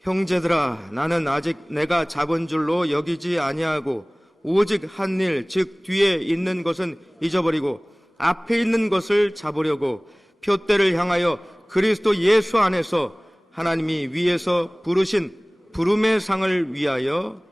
형제들아 나는 아직 내가 잡은 줄로 여기지 아니하고 오직 한 일 즉 뒤에 있는 것은 잊어버리고 앞에 있는 것을 잡으려고 표대를 향하여 그리스도 예수 안에서 하나님이 위에서 부르신 부름의 상을 위하여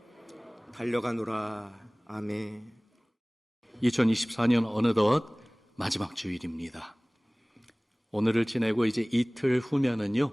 달려가노라 아멘. 2024년 어느덧 마지막 주일입니다. 오늘을 지내고 이제 이틀 후면은요,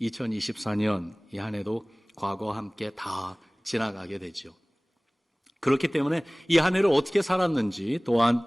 2024년 이 한 해도 과거와 함께 다 지나가게 되죠. 그렇기 때문에 이 한 해를 어떻게 살았는지 또한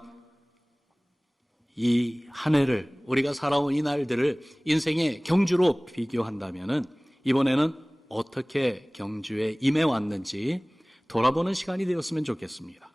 이 한 해를 우리가 살아온 이 날들을 인생의 경주로 비교한다면은 이번에는 어떻게 경주에 임해 왔는지 돌아보는 시간이 되었으면 좋겠습니다.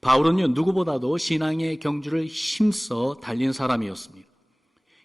바울은요, 누구보다도 신앙의 경주를 힘써 달린 사람이었습니다.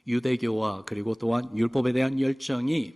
유대교와 그리고 또한 율법에 대한 열정이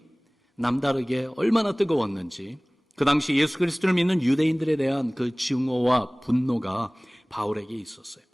남다르게 얼마나 뜨거웠는지 그 당시 예수 그리스도를 믿는 유대인들에 대한 그 증오와 분노가 바울에게 있었어요.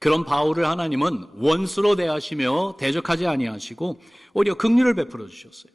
그런 바울을 하나님은 원수로 대하시며 대적하지 아니하시고 오히려 긍휼을 베풀어 주셨어요.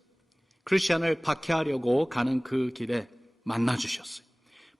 크리스천을 박해하려고 가는 그 길에 만나 주셨어요.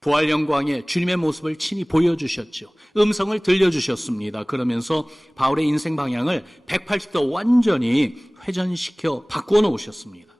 부활 영광의 주님의 모습을 친히 보여주셨죠. 음성을 들려주셨습니다. 그러면서 바울의 인생 방향을 180도 완전히 회전시켜 바꾸어 놓으셨습니다.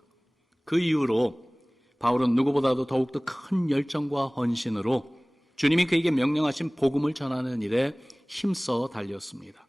그 이후로 바울은 누구보다도 더욱더 큰 열정과 헌신으로 주님이 그에게 명령하신 복음을 전하는 일에 힘써 달렸습니다.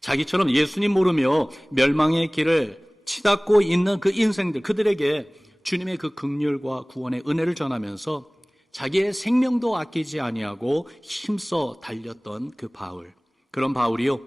자기처럼 예수님 모르며 멸망의 길을 치닫고 있는 그 인생들, 그들에게 주님의 그 극률과 구원의 은혜를 전하면서 자기의 생명도 아끼지 아니하고 힘써 달렸던 그 바울. 그런 바울이요.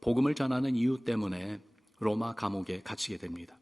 복음을 전하는 이유 때문에 로마 감옥에 갇히게 됩니다.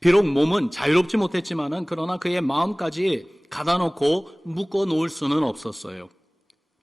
비록 몸은 자유롭지 못했지만은 그러나 그의 마음까지 가다 놓고 묶어 놓을 수는 없었어요.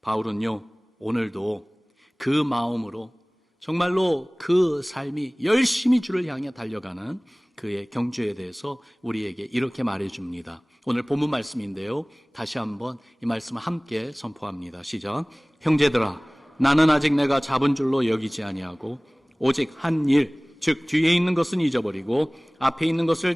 바울은요, 오늘도 그 마음으로 정말로 그 삶이 열심히 주를 향해 달려가는 그의 경주에 대해서 우리에게 이렇게 말해 줍니다. 오늘 본문 말씀인데요. 다시 한번 이 말씀을 함께 선포합니다. 시작. 형제들아, 나는 아직 내가 잡은 줄로 여기지 아니하고 오직 한 일, 즉 뒤에 있는 것은 잊어버리고 앞에 있는 것을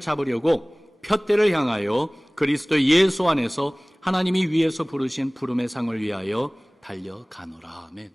잡으려고 푯대를 향하여 그리스도 예수 안에서 하나님이 위에서 부르신 부름의 상을 위하여 달려가노라. 아멘.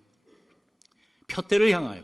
푯대를 향하여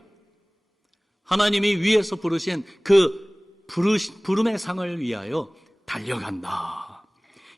하나님이 위에서 부르신 그 부름의 상을 위하여 달려간다.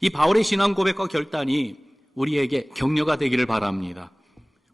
이 바울의 신앙 고백과 결단이 우리에게 격려가 되기를 바랍니다.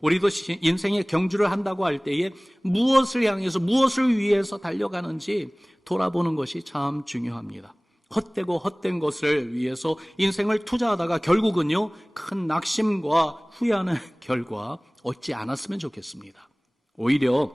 우리도 인생의 경주를 한다고 할 때에 무엇을 향해서 무엇을 위해서 달려가는지 돌아보는 것이 참 중요합니다. 헛되고 헛된 것을 위해서 인생을 투자하다가 결국은요, 큰 낙심과 후회하는 결과 얻지 않았으면 좋겠습니다. 오히려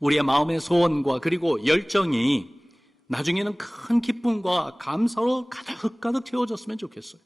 우리의 마음의 소원과 그리고 열정이 나중에는 큰 기쁨과 감사로 가득가득 채워졌으면 좋겠어요.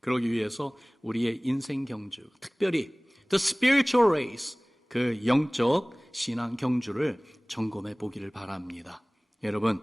그러기 위해서 우리의 인생 경주, 특별히 the spiritual race, 그 영적 신앙 경주를 점검해 보기를 바랍니다. 여러분,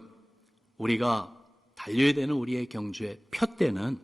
우리가 달려야 되는 우리의 경주의 푯대는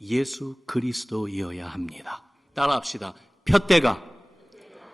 예수 그리스도이어야 합니다. 따라합시다. 푯대가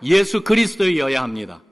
예수 그리스도이어야 합니다.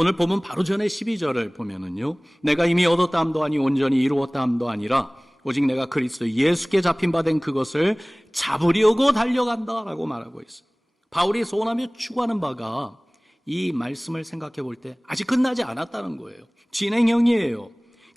오늘 보면 바로 전에 12절을 보면은요. 내가 이미 얻었다함도 아니 온전히 이루었다함도 아니라 오직 내가 그리스도 예수께 잡힌 바 된 그것을 잡으려고 달려간다라고 말하고 있어요. 바울이 소원하며 추구하는 바가 이 말씀을 생각해 볼 때 아직 끝나지 않았다는 거예요. 진행형이에요.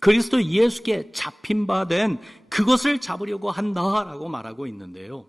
그리스도 예수께 잡힌 바 된 그것을 잡으려고 한다라고 말하고 있는데요.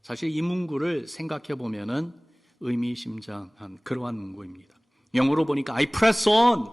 사실 이 문구를 생각해 보면은 의미심장한 그러한 문구입니다. 영어로 보니까 I press on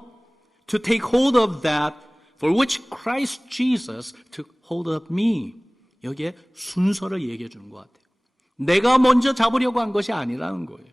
to take hold of that for which Christ Jesus took hold of me. 여기에 순서를 얘기해 주는 것 같아요. 내가 먼저 잡으려고 한 것이 아니라는 거예요.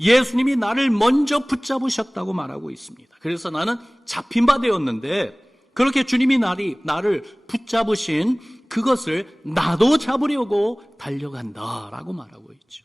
예수님이 나를 먼저 붙잡으셨다고 말하고 있습니다. 그래서 나는 잡힌 바 되었는데 그렇게 주님이 나리, 나를 붙잡으신 그것을 나도 잡으려고 달려간다라고 말하고 있죠.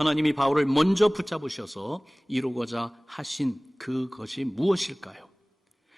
하나님이 바울을 먼저 붙잡으셔서 이루고자 하신 그것이 무엇일까요?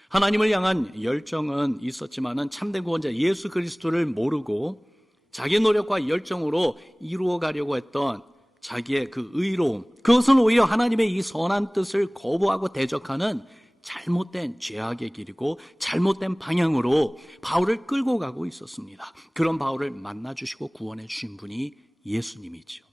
하나님을 향한 열정은 있었지만은 참된 구원자 예수 그리스도를 모르고 자기 노력과 열정으로 이루어 가려고 했던 자기의 그 의로움, 그것은 오히려 하나님의 이 선한 뜻을 거부하고 대적하는 잘못된 죄악의 길이고 잘못된 방향으로 바울을 끌고 가고 있었습니다. 그런 바울을 만나 주시고 구원해 주신 분이 예수님이죠.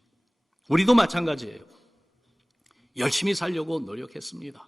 우리도 마찬가지예요. 열심히 살려고 노력했습니다.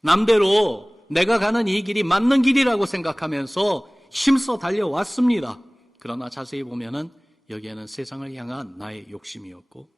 남대로 내가 가는 이 길이 맞는 길이라고 생각하면서 힘써 달려왔습니다. 그러나 자세히 보면은 여기에는 세상을 향한 나의 욕심이었고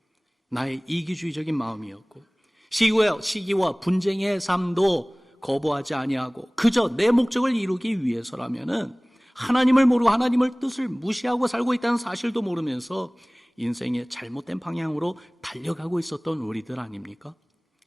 나의 이기주의적인 마음이었고 시기와, 시기와 분쟁의 삶도 거부하지 아니하고 그저 내 목적을 이루기 위해서라면은 하나님을 모르고 하나님을 뜻을 무시하고 살고 있다는 사실도 모르면서 인생의 잘못된 방향으로 달려가고 있었던 우리들 아닙니까?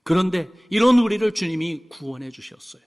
그런데 이런 우리를 주님이 구원해 주셨어요.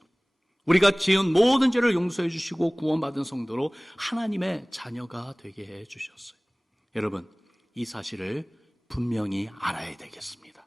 우리가 지은 모든 죄를 용서해 주시고 구원받은 성도로 하나님의 자녀가 되게 해 주셨어요. 여러분, 이 사실을 분명히 알아야 되겠습니다.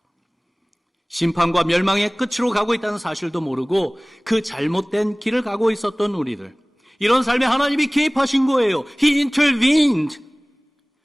심판과 멸망의 끝으로 가고 있다는 사실도 모르고 그 잘못된 길을 가고 있었던 우리들. 이런 삶에 하나님이 개입하신 거예요. He intervened.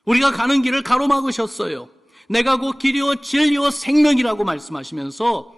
우리가 가는 길을 가로막으셨어요. 내가 곧 길이요 진리요 생명이라고 말씀하시면서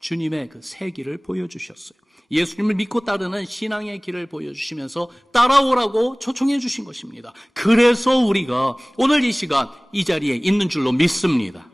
주님의 그 새 길을 보여주셨어요. 예수님을 믿고 따르는 신앙의 길을 보여주시면서 따라오라고 초청해 주신 것입니다. 그래서 우리가 오늘 이 시간 이 자리에 있는 줄로 믿습니다.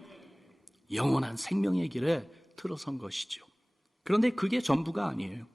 영원한 생명의 길에 들어선 것이죠. 그런데 그게 전부가 아니에요.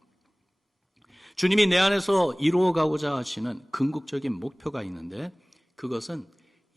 주님이 내 안에서 이루어가고자 하시는 궁극적인 목표가 있는데 그것은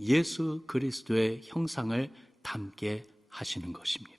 예수 그리스도의 형상을 담게 하시는 것입니다.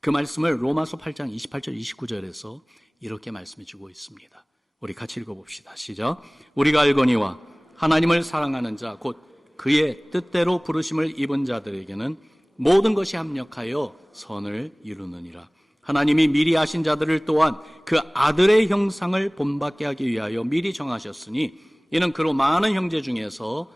그 말씀을 로마서 8장 28절 29절에서 이렇게 말씀해 주고 있습니다. 우리 같이 읽어봅시다. 시작. 우리가 알거니와 하나님을 사랑하는 자, 곧 그의 뜻대로 부르심을 입은 자들에게는 모든 것이 합력하여 선을 이루느니라. 하나님이 미리 아신 자들을 또한 그 아들의 형상을 본받게 하기 위하여 미리 정하셨으니 이는 그로 많은 형제 중에서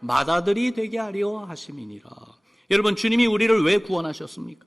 맏아들이 되게 하려 하심이니라. 여러분, 주님이 우리를 왜 구원하셨습니까?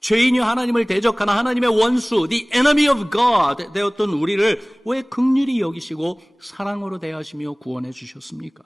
죄인이 하나님을 대적하는 하나님의 원수, the enemy of God 되었던 우리를 왜 극률이 여기시고 사랑으로 대하시며 구원해 주셨습니까?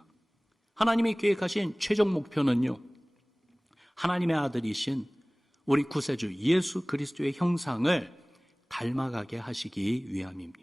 하나님이 계획하신 최종 목표는요, 하나님의 아들이신 우리 구세주 예수 그리스도의 형상을 닮아가게 하시기 위함입니다.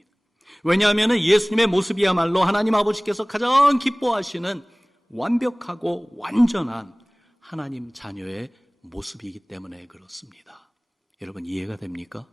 왜냐하면 예수님의 모습이야말로 하나님 아버지께서 가장 기뻐하시는 완벽하고 완전한 하나님 자녀의 모습이기 때문에 그렇습니다. 여러분 이해가 됩니까?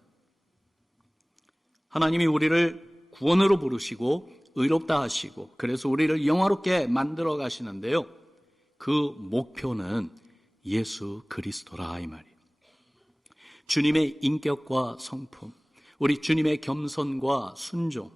하나님이 우리를 구원으로 부르시고 의롭다 하시고 그래서 우리를 영화롭게 만들어 가시는데요. 그 목표는 예수 그리스도라 이 말이에요. 주님의 인격과 성품, 우리 주님의 겸손과 순종,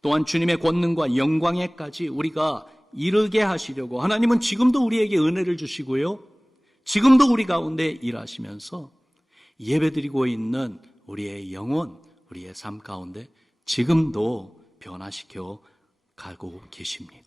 또한 주님의 권능과 영광에까지 우리가 이르게 하시려고 하나님은 지금도 우리에게 은혜를 주시고요. 지금도 우리 가운데 일하시면서 예배드리고 있는 우리의 영혼, 우리의 삶 가운데 지금도 변화시켜 가고 계십니다.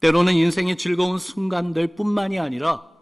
때로는 인생의 즐거운 순간들 뿐만이 아니라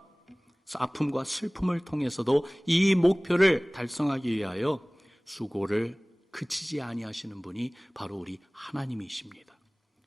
아픔과 슬픔을 통해서도 이 목표를 달성하기 위하여 수고를 그치지 아니하시는 분이 바로 우리 하나님이십니다.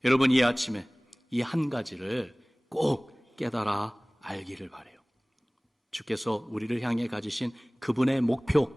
여러분 이 아침에 이 한 가지를 꼭 깨달아 알기를 바래요. 주께서 우리를 향해 가지신 그분의 목표,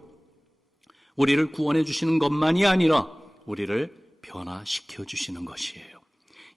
우리를 구원해 주시는 것만이 아니라 우리를 변화시켜 주시는 것이에요.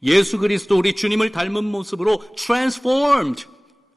예수 그리스도 우리 주님을 닮은 모습으로 transformed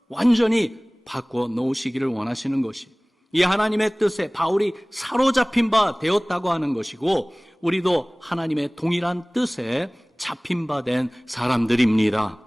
완전히 바꿔 놓으시기를 원하시는 것이 이 하나님의 뜻에 바울이 사로잡힌 바 되었다고 하는 것이고 우리도 하나님의 동일한 뜻에 잡힌 바 된 사람들입니다.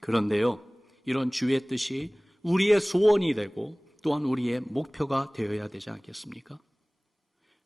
그런데요, 이런 주의 뜻이 우리의 소원이 되고 또한 우리의 목표가 되어야 되지 않겠습니까?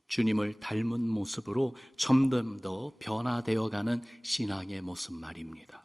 주님을 닮은 모습으로 점점 더 변화되어 가는 신앙의 모습 말입니다.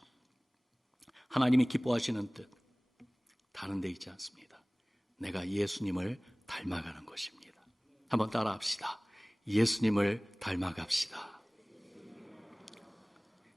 하나님이 기뻐하시는 뜻, 다른 데 있지 않습니다. 내가 예수님을 닮아가는 것입니다. 한번 따라 합시다. 예수님을 닮아갑시다.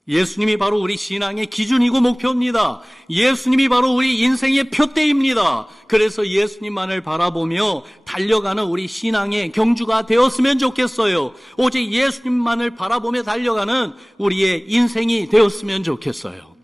예수님이 바로 우리 신앙의 기준이고 목표입니다. 예수님이 바로 우리 인생의 표대입니다. 그래서 예수님만을 바라보며 달려가는 우리 신앙의 경주가 되었으면 좋겠어요. 오직 예수님만을 바라보며 달려가는 우리의 인생이 되었으면 좋겠어요.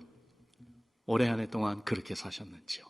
올해 한 해 동안 그렇게 사셨는지요?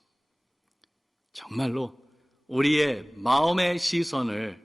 정말로 우리의 마음의 시선을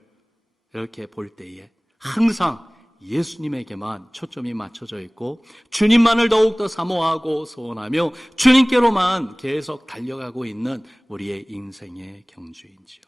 이렇게 볼 때에 항상 예수님에게만 초점이 맞춰져 있고 주님만을 더욱더 사모하고 소원하며 주님께로만 계속 달려가고 있는 우리의 인생의 경주인지요.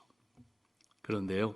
그런데요,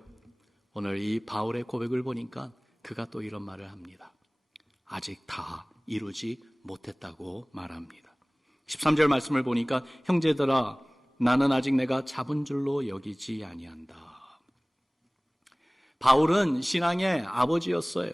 오늘 이 바울의 고백을 보니까 그가 또 이런 말을 합니다. 아직 다 이루지 못했다고 말합니다. 13절 말씀을 보니까 형제들아 나는 아직 내가 잡은 줄로 여기지 아니한다. 바울은 신앙의 아버지였어요.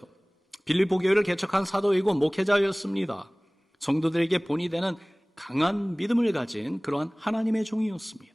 빌립보 교회를 개척한 사도이고 목회자였습니다. 성도들에게 본이 되는 강한 믿음을 가진 그러한 하나님의 종이었습니다.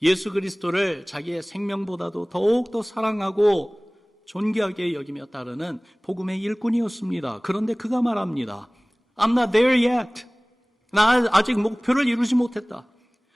예수 그리스도를 자기의 생명보다도 더욱더 사랑하고 존귀하게 여기며 따르는 복음의 일꾼이었습니다. 그런데 그가 말합니다. I'm not there yet. 나 아직 목표를 이루지 못했다.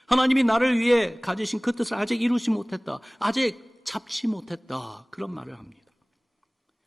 하나님이 나를 위해 가지신 그 뜻을 아직 이루지 못했다. 아직 잡지 못했다. 그런 말을 합니다.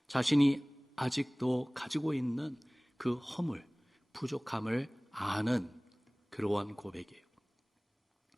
자신이 아직도 가지고 있는 그 허물, 부족함을 아는 그러한 고백이에요.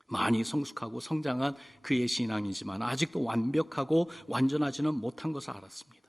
많이 성숙하고 성장한 그의 신앙이지만 아직도 완벽하고 완전하지는 못한 것을 알았습니다.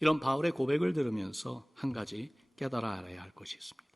이런 바울의 고백을 들으면서 한 가지 깨달아 알아야 할 것이 있습니다.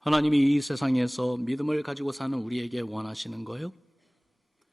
하나님이 이 세상에서 믿음을 가지고 사는 우리에게 원하시는 거요?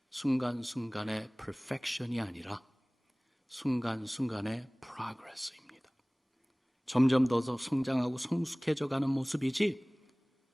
순간순간의 perfection이 아니라 순간순간의 progress입니다. 점점 더 성장하고 성숙해져 가는 모습이지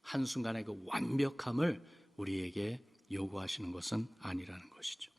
한순간의 그 완벽함을 우리에게 요구하시는 것은 아니라는 것이죠.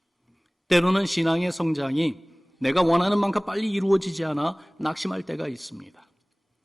때로는 신앙의 성장이 내가 원하는 만큼 빨리 이루어지지 않아 낙심할 때가 있습니다.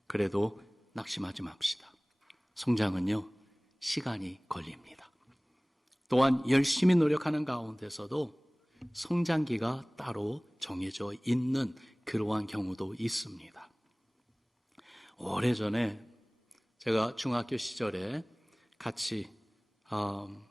그래도 낙심하지 맙시다. 성장은요, 시간이 걸립니다. 또한 열심히 노력하는 가운데서도 성장기가 따로 정해져 있는 그러한 경우도 있습니다. 오래전에 제가 중학교 시절에 같이 음,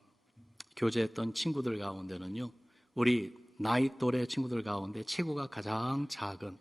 교제했던 친구들 가운데는요, 우리 나이 또래 친구들 가운데 체구가 가장 작은,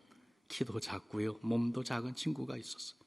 키도 작고요, 몸도 작은 친구가 있었어요.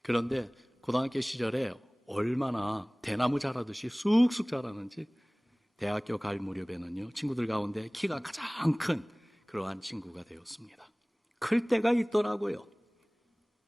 그런데 고등학교 시절에 얼마나 대나무 자라듯이 쑥쑥 자라는지 대학교 갈 무렵에는요, 친구들 가운데 키가 가장 큰 그러한 친구가 되었습니다. 클 때가 있더라고요.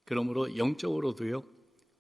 그러므로 영적으로도요,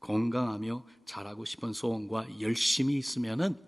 건강하며 잘하고 싶은 소원과 열심히 있으면은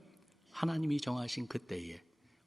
하나님이 정하신 그때에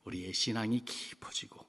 우리의 신앙이 깊어지고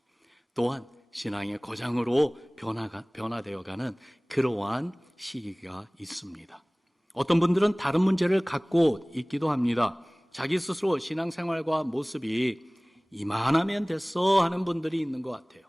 또한 신앙의 고장으로 변화가, 변화되어가는 그러한 시기가 있습니다. 어떤 분들은 다른 문제를 갖고 있기도 합니다. 자기 스스로 신앙생활과 모습이 이만하면 됐어 하는 분들이 있는 것 같아요.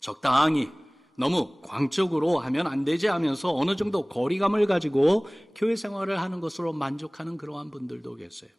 적당히 너무 광적으로 하면 안 되지 하면서 어느 정도 거리감을 가지고 교회 생활을 하는 것으로 만족하는 그러한 분들도 계세요.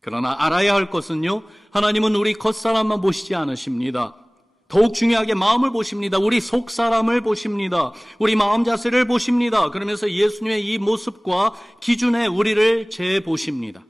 그러나 알아야 할 것은요, 하나님은 우리 겉사람만 보시지 않으십니다. 더욱 중요하게 마음을 보십니다. 우리 속 사람을 보십니다. 우리 마음 자세를 보십니다. 그러면서 예수님의 이 모습과 기준에 우리를 재보십니다.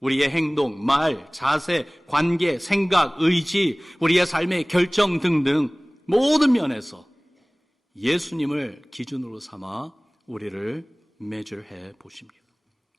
우리의 행동, 말, 자세, 관계, 생각, 의지, 우리의 삶의 결정 등등 모든 면에서 예수님을 기준으로 삼아 우리를 매줄해 보십니다.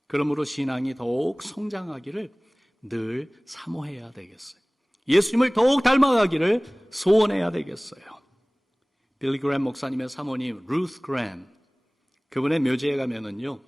그러므로 신앙이 더욱 성장하기를 늘 사모해야 되겠어요. 예수님을 더욱 닮아가기를 소원해야 되겠어요. 빌리 그램 목사님의 사모님 루스 그램 그분의 묘지에 가면은요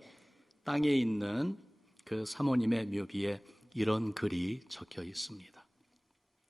땅에 있는 그 사모님의 묘비에 이런 글이 적혀 있습니다.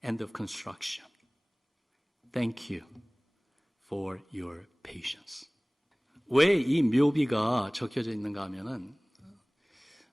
End of construction. Thank you for your patience. 왜 이 묘비가 적혀져 있는가 하면은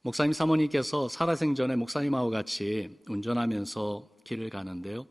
목사님 사모님께서 살아생전에 목사님하고 같이 운전하면서 길을 가는데요.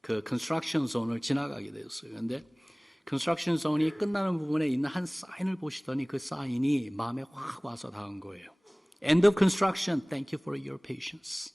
그 컨스트럭션 존을 지나가게 되었어요. 그런데 컨스트럭션 존이 끝나는 부분에 있는 한 사인을 보시더니 그 사인이 마음에 확 와서 닿은 거예요. End of construction. Thank you for your patience.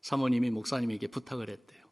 사모님이 목사님에게 부탁을 했대요.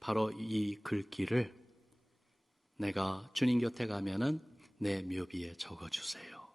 바로 이 글귀를 내가 주님 곁에 가면은 내 묘비에 적어주세요.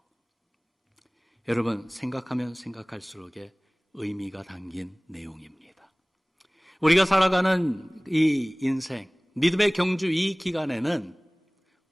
여러분, 생각하면 생각할수록에 의미가 담긴 내용입니다. 우리가 살아가는 이 인생, 믿음의 경주 이 기간에는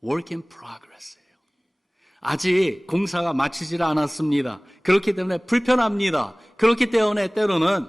work in progress예요. 아직 공사가 마치질 않았습니다. 그렇기 때문에 불편합니다. 그렇기 때문에 때로는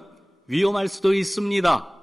위험할 수도 있습니다.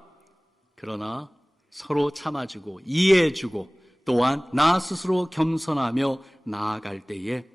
그러나 서로 참아주고 이해해주고 또한 나 스스로 겸손하며 나아갈 때에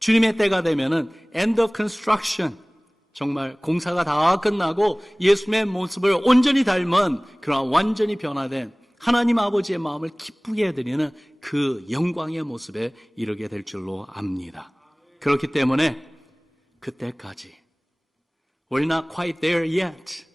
주님의 때가 되면은 end of construction 정말 공사가 다 끝나고 예수님의 모습을 온전히 닮은 그런 완전히 변화된 하나님 아버지의 마음을 기쁘게 해드리는 그 영광의 모습에 이르게 될 줄로 압니다. 그렇기 때문에 그때까지 we're not quite there yet.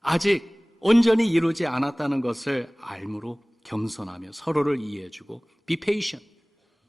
아직 온전히 이루지 않았다는 것을 알므로 겸손하며 서로를 이해해주고 be patient.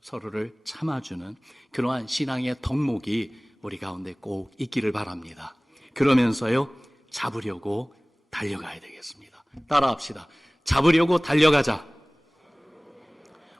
서로를 참아주는 그러한 신앙의 덕목이 우리 가운데 꼭 있기를 바랍니다. 그러면서요, 잡으려고 달려가야 되겠습니다. 따라합시다. 잡으려고 달려가자.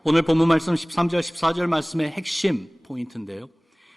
오늘 본문 말씀 13절, 14절 말씀의 핵심 포인트인데요.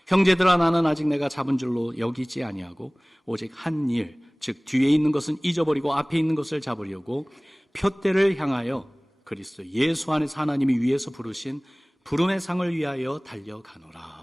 형제들아 나는 아직 내가 잡은 줄로 여기지 아니하고 오직 한 일, 즉 뒤에 있는 것은 잊어버리고 앞에 있는 것을 잡으려고 표대를 향하여 그리스도 예수 안에서 하나님이 위에서 부르신 부름의 상을 위하여 달려가노라.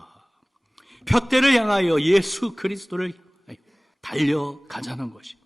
표대를 향하여 예수 그리스도를 향하여 달려가자는 것이.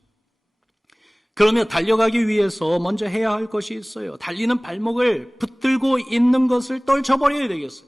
그러면 달려가기 위해서 먼저 해야 할 것이 있어요. 달리는 발목을 붙들고 있는 것을 떨쳐버려야 되겠어요.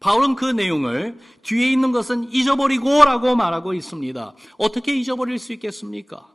바울은 그 내용을 뒤에 있는 것은 잊어버리고 라고 말하고 있습니다. 어떻게 잊어버릴 수 있겠습니까?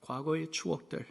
과거의 추억들,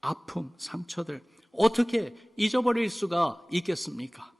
아픔, 상처들, 어떻게 잊어버릴 수가 있겠습니까?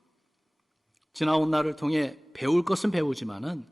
지나온 날을 통해 배울 것은 배우지만은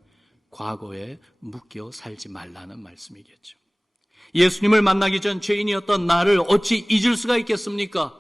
과거에 묶여 살지 말라는 말씀이겠죠. 예수님을 만나기 전 죄인이었던 나를 어찌 잊을 수가 있겠습니까?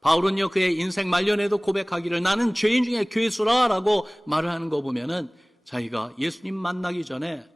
바울은요, 그의 인생 말년에도 고백하기를 나는 죄인 중에 괴수라 라고 말을 하는 거 보면은 자기가 예수님 만나기 전에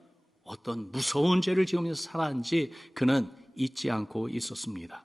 어떤 무서운 죄를 지으면서 살았는지 그는 잊지 않고 있었습니다.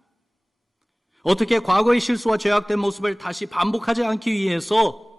어떻게 과거의 실수와 죄악된 모습을 다시 반복하지 않기 위해서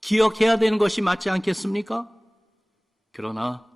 기억해야 되는 것이 맞지 않겠습니까? 그러나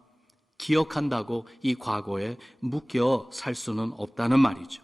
기억한다고 이 과거에 묶여 살 수는 없다는 말이죠.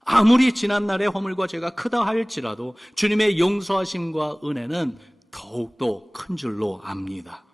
아무리 지난날의 허물과 죄가 크다 할지라도 주님의 용서하심과 은혜는 더욱더 큰 줄로 압니다.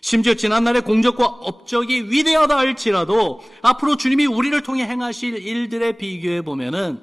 심지어 지난날의 공적과 업적이 위대하다 할지라도 앞으로 주님이 우리를 통해 행하실 일들에 비교해 보면은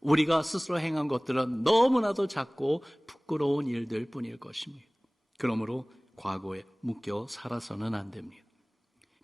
우리가 스스로 행한 것들은 너무나도 작고 부끄러운 일들 뿐일 것입니다. 그러므로 과거에 묶여 살아서는 안 됩니다.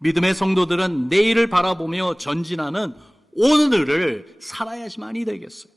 믿음의 성도들은 내일을 바라보며 전진하는 오늘을 살아야지만이 되겠어요.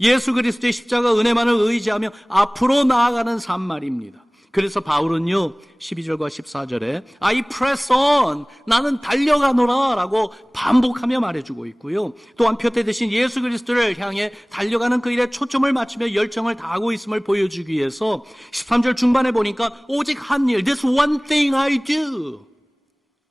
예수 그리스도의 십자가 은혜만을 의지하며 앞으로 나아가는 삶 말입니다. 그래서 바울은요, 12절과 14절에 I press on, 나는 달려가노라 라고 반복하며 말해주고 있고요. 또한 표태 대신 예수 그리스도를 향해 달려가는 그 일에 초점을 맞추며 열정을 다하고 있음을 보여주기 위해서 13절 중반에 보니까 오직 한 일, this one thing I do.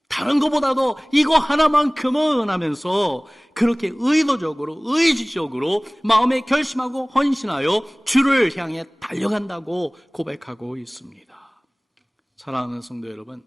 다른 것보다도 이거 하나만큼은 하면서 그렇게 의도적으로, 의지적으로 마음에 결심하고 헌신하여 주를 향해 달려간다고 고백하고 있습니다. 사랑하는 성도 여러분,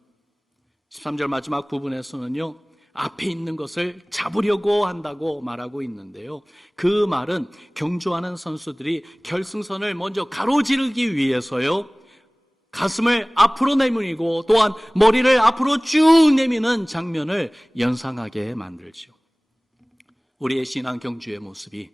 13절 마지막 부분에서는요, 앞에 있는 것을 잡으려고 한다고 말하고 있는데요. 그 말은 경주하는 선수들이 결승선을 먼저 가로지르기 위해서요, 가슴을 앞으로 내밀고 또한 머리를 앞으로 쭉 내미는 장면을 연상하게 만들죠. 우리의 신앙 경주의 모습이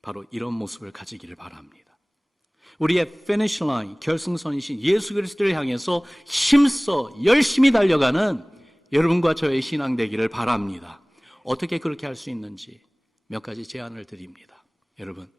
바로 이런 모습을 가지기를 바랍니다. 우리의 finish line, 결승선이신 예수 그리스도를 향해서 힘써 열심히 달려가는 여러분과 저의 신앙 되기를 바랍니다. 어떻게 그렇게 할 수 있는지 몇 가지 제안을 드립니다. 여러분,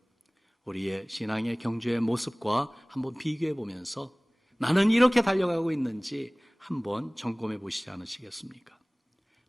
우리의 신앙의 경주의 모습과 한번 비교해 보면서 나는 이렇게 달려가고 있는지 한번 점검해 보시지 않으시겠습니까?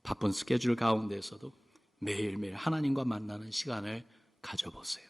바쁜 스케줄 가운데서도 매일매일 하나님과 만나는 시간을 가져보세요.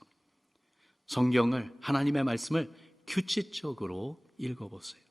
성경을, 하나님의 말씀을 규칙적으로 읽어보세요.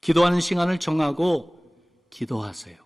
기도하는 시간을 정하고 기도하세요.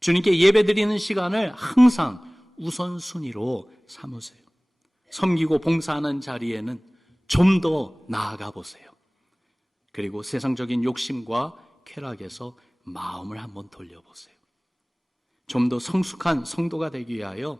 주님께 예배 드리는 시간을 항상 우선순위로 삼으세요. 섬기고 봉사하는 자리에는 좀 더 나아가 보세요. 그리고 세상적인 욕심과 쾌락에서 마음을 한번 돌려보세요. 좀 더 성숙한 성도가 되기 위하여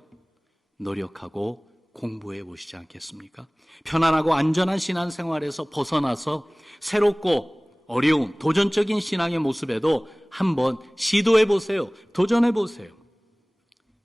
노력하고 공부해 보시지 않겠습니까? 편안하고 안전한 신앙 생활에서 벗어나서 새롭고 어려운 도전적인 신앙의 모습에도 한번 시도해 보세요. 도전해 보세요.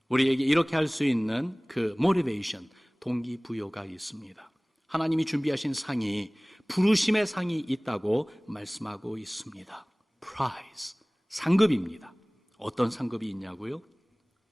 우리에게 이렇게 할 수 있는 그 모티베이션, 동기부여가 있습니다. 하나님이 준비하신 상이 부르심의 상이 있다고 말씀하고 있습니다. prize, 상급입니다. 어떤 상급이 있냐고요?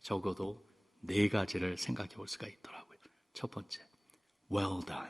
적어도 네 가지를 생각해 볼 수가 있더라고요. 첫 번째, well done.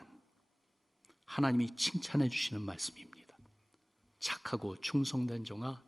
하나님이 칭찬해 주시는 말씀입니다. 착하고 충성된 종아,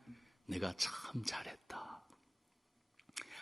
내가 참 잘했다.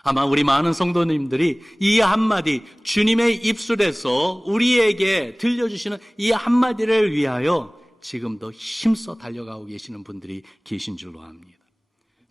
아마 우리 많은 성도님들이 이 한마디, 주님의 입술에서 우리에게 들려주시는 이 한마디를 위하여 지금도 힘써 달려가고 계시는 분들이 계신 줄로 압니다.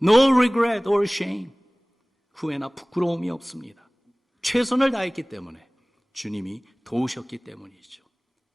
No regret or shame. 후회나 부끄러움이 없습니다. 최선을 다했기 때문에 주님이 도우셨기 때문이죠.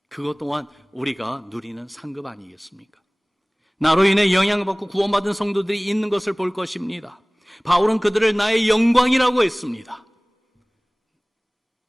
그것 또한 우리가 누리는 상급 아니겠습니까? 나로 인해 영향받고 구원받은 성도들이 있는 것을 볼 것입니다. 바울은 그들을 나의 영광이라고 했습니다.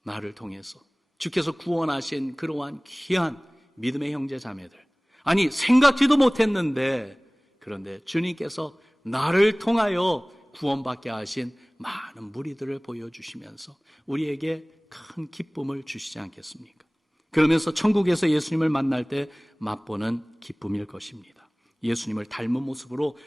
나를 통해서 주께서 구원하신 그러한 귀한 믿음의 형제 자매들. 아니, 생각지도 못했는데, 그런데 주님께서 나를 통하여 구원받게 하신 많은 무리들을 보여주시면서 우리에게 큰 기쁨을 주시지 않겠습니까? 그러면서 천국에서 예수님을 만날 때 맛보는 기쁨일 것입니다. 예수님을 닮은 모습으로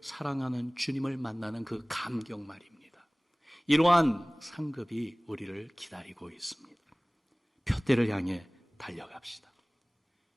사랑하는 주님을 만나는 그 감격 말입니다. 이러한 상급이 우리를 기다리고 있습니다. 표대를 향해 달려갑시다.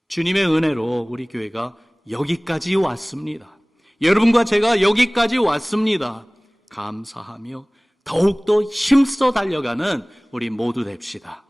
주님의 은혜로 우리 교회가 여기까지 왔습니다. 여러분과 제가 여기까지 왔습니다. 감사하며 더욱더 힘써 달려가는 우리 모두 됩시다.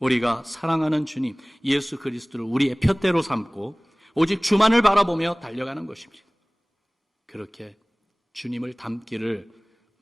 우리가 사랑하는 주님, 예수 그리스도를 우리의 표대로 삼고 오직 주만을 바라보며 달려가는 것입니다. 그렇게 주님을 닮기를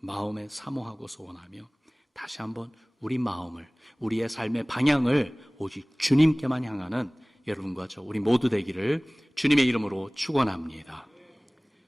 마음에 사모하고 소원하며 다시 한번 우리 마음을, 우리의 삶의 방향을 오직 주님께만 향하는 여러분과 저 우리 모두 되기를 주님의 이름으로 축원합니다.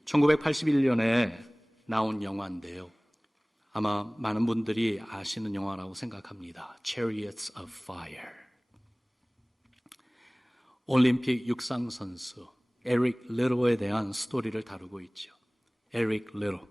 1981년에 나온 영화인데요. 아마 많은 분들이 아시는 영화라고 생각합니다. Chariots of Fire. 올림픽 육상 선수 에릭 레로에 대한 스토리를 다루고 있죠. 에릭 레로.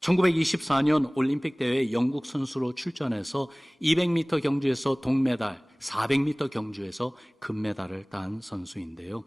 1924년 올림픽 대회 영국 선수로 출전해서 200m 경주에서 동메달, 400m 경주에서 금메달을 딴 선수인데요.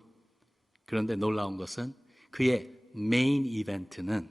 그런데 놀라운 것은 그의 메인 이벤트는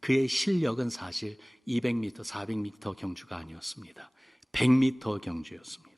그의 실력은 사실 200m, 400m 경주가 아니었습니다. 100m 경주였습니다.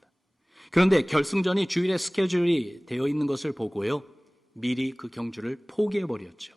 그런데 결승전이 주일에 스케줄이 되어 있는 것을 보고요. 미리 그 경주를 포기해버렸죠.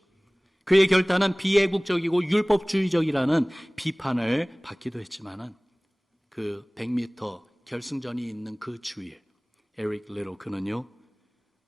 그의 결단은 비애국적이고 율법주의적이라는 비판을 받기도 했지만은 그 100m 결승전이 있는 그 주일, 에릭 레로 그는요,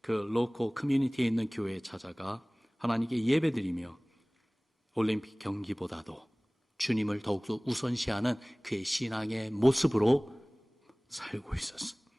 그 로코 커뮤니티에 있는 교회에 찾아가 하나님께 예배드리며 올림픽 경기보다도 주님을 더욱더 우선시하는 그의 신앙의 모습으로 살고 있었습니다.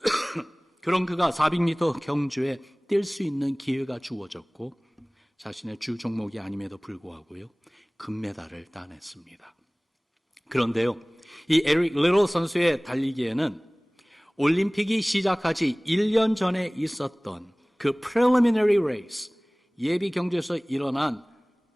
그런 그가 400m 경주에 뛸 수 있는 기회가 주어졌고 자신의 주 종목이 아님에도 불구하고요 금메달을 따냈습니다. 그런데요 이 에릭 리로 선수의 달리기에는 올림픽이 시작하지 1년 전에 있었던 그 preliminary race 예비 경주에서 일어난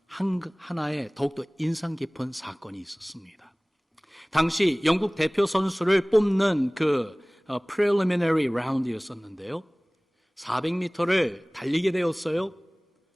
한, 하나의 더욱더 인상 깊은 사건이 있었습니다. 당시 영국 대표 선수를 뽑는 그 어, preliminary round이었었는데요. 400m를 달리게 되었어요.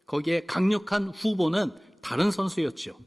거기에 강력한 후보는 다른 선수였죠.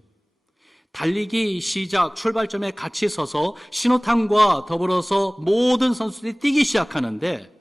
달리기 시작 출발점에 같이 서서 신호탄과 더불어서 모든 선수들이 뛰기 시작하는데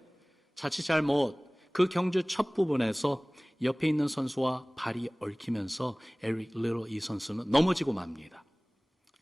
자칫 잘못 그 경주 첫 부분에서 옆에 있는 선수와 발이 얽히면서 에릭 리로 이 선수는 넘어지고 맙니다.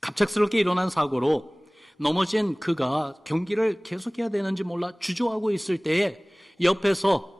갑작스럽게 일어난 사고로 넘어진 그가 경기를 계속해야 되는지 몰라 주저하고 있을 때에 옆에서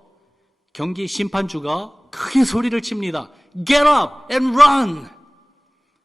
경기 심판주가 크게 소리를 칩니다. Get up and run!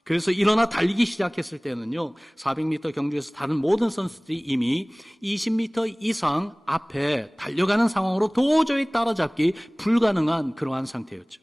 그래서 일어나 달리기 시작했을 때는요, 400m 경주에서 다른 모든 선수들이 이미 20m 이상 앞에 달려가는 상황으로 도저히 따라잡기 불가능한 그러한 상태였죠.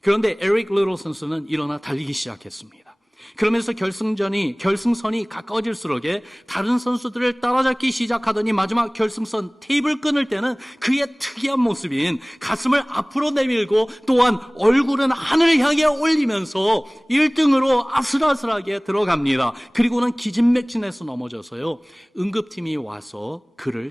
그런데 에릭 리로 선수는 일어나 달리기 시작했습니다. 그러면서 결승전이 결승선이 가까워질수록에 다른 선수들을 따라잡기 시작하더니 마지막 결승선 테이블 끊을 때는 그의 특이한 모습인 가슴을 앞으로 내밀고 또한 얼굴은 하늘을 향해 올리면서 1등으로 아슬아슬하게 들어갑니다. 그리고는 기진맥진해서 넘어져서요. 응급팀이 와서 그를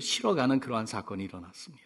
실어가는 그러한 사건이 일어났습니다.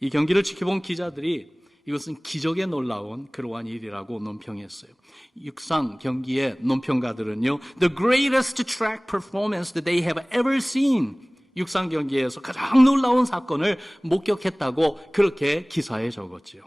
이 경기를 지켜본 기자들이 이것은 기적에 놀라운 그러한 일이라고 논평했어요. 육상 경기의 논평가들은요, the greatest track performance that they have ever seen. 육상 경기에서 가장 놀라운 사건을 목격했다고 그렇게 기사에 적었지요.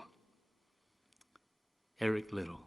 에릭 리로.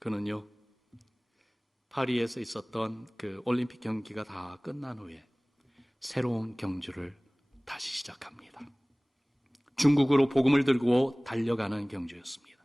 그는요, 파리에서 있었던 그 올림픽 경기가 다 끝난 후에 새로운 경주를 다시 시작합니다. 중국으로 복음을 들고 달려가는 경주였습니다.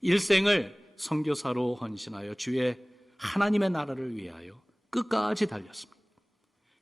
일생을 선교사로 헌신하여 주의 하나님의 나라를 위하여 끝까지 달렸습니다.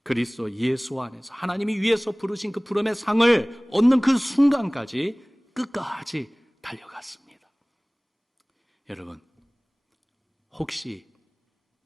그리스도 예수 안에서 하나님이 위에서 부르신 그 부름의 상을 얻는 그 순간까지 끝까지 달려갔습니다. 여러분, 혹시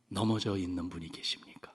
넘어져 있는 분이 계십니까?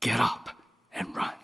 Get up and run.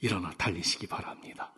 일어나 달리시기 바랍니다.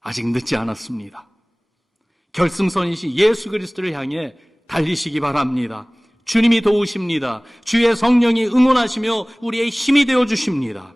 아직 늦지 않았습니다. 결승선이신 예수 그리스도를 향해 달리시기 바랍니다. 주님이 도우십니다. 주의 성령이 응원하시며 우리의 힘이 되어 주십니다.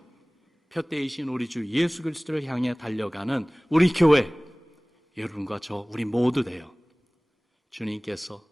표대이신 우리 주 예수 그리스도를 향해 달려가는 우리 교회 여러분과 저 우리 모두 되어 주님께서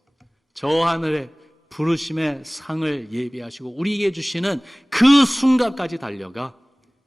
저 하늘에 부르심의 상을 예비하시고 우리에게 주시는 그 순간까지 달려가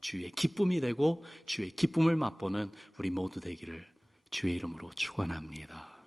주의 기쁨이 되고 주의 기쁨을 맛보는 우리 모두 되기를 주의 이름으로 축원합니다.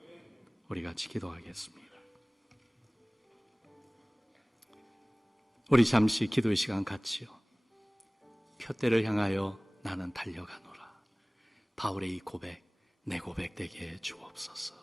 우리 같이 기도하겠습니다. 우리 잠시 기도의 시간 갖지요. 표대를 향하여 나는 달려가노라. 바울의 이 고백, 내 고백 되게 해 주옵소서.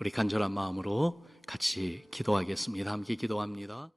우리 간절한 마음으로 같이 기도하겠습니다. 함께 기도합니다.